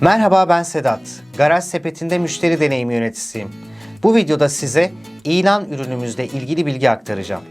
Merhaba ben Sedat. Garaj Sepeti'nde müşteri deneyimi yöneticisiyim. Bu videoda size ilan ürünümüzle ilgili bilgi aktaracağım.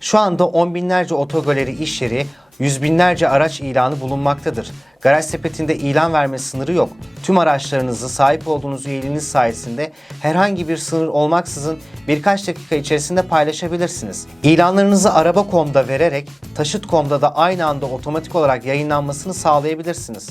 Şu anda on binlerce otogaleri iş yeri, yüz binlerce araç ilanı bulunmaktadır. Garaj Sepeti'nde ilan verme sınırı yok. Tüm araçlarınızı sahip olduğunuz üyeliğiniz sayesinde herhangi bir sınır olmaksızın birkaç dakika içerisinde paylaşabilirsiniz. İlanlarınızı araba.com'da vererek taşıt.com'da da aynı anda otomatik olarak yayınlanmasını sağlayabilirsiniz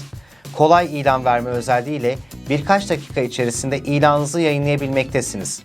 kolay ilan verme özelliğiyle birkaç dakika içerisinde ilanınızı yayınlayabilmektesiniz.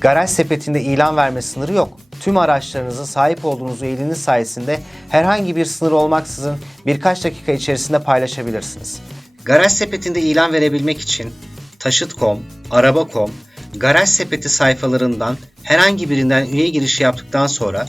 Garaj sepetinde ilan verme sınırı yok. Tüm araçlarınızı sahip olduğunuz üyeliğiniz sayesinde herhangi bir sınır olmaksızın birkaç dakika içerisinde paylaşabilirsiniz. Garaj sepetinde ilan verebilmek için taşıt.com, araba.com, garaj sepeti sayfalarından herhangi birinden üye girişi yaptıktan sonra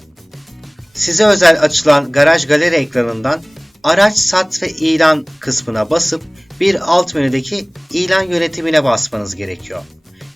Size özel açılan garaj galeri ekranından araç sat ve ilan kısmına basıp bir alt menüdeki ilan yönetimine basmanız gerekiyor.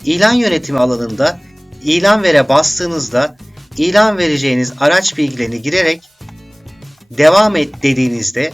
İlan yönetimi alanında ilan vere bastığınızda ilan vereceğiniz araç bilgilerini girerek devam et dediğinizde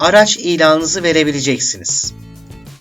araç ilanınızı verebileceksiniz.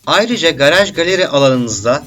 Ayrıca garaj galeri alanınızda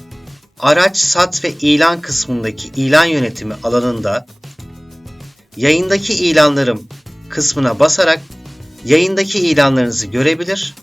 araç sat ve ilan kısmındaki ilan yönetimi alanında yayındaki ilanlarım kısmına basarak yayındaki ilanlarınızı görebilir,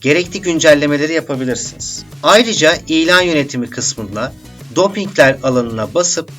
gerekli güncellemeleri yapabilirsiniz. Ayrıca ilan yönetimi kısmında dopingler alanına basıp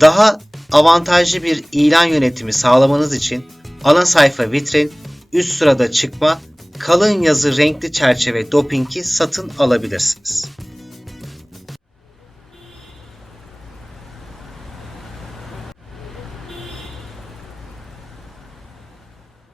daha avantajlı bir ilan yönetimi sağlamanız için ana sayfa vitrin, üst sırada çıkma, kalın yazı renkli çerçeve dopingi satın alabilirsiniz.